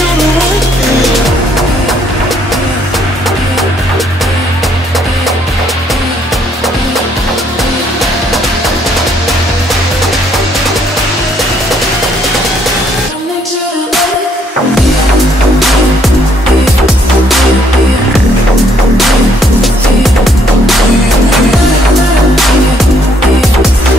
don't need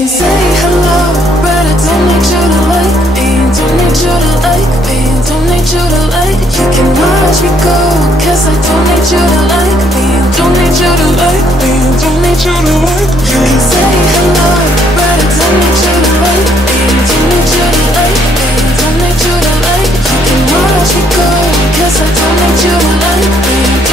can say hello, but I don't need you to like me. Don't need you to like me. Don't need you to like. You can watch me go, cause I don't need you to like me. Don't need you to like me. Don't need you to like. You can say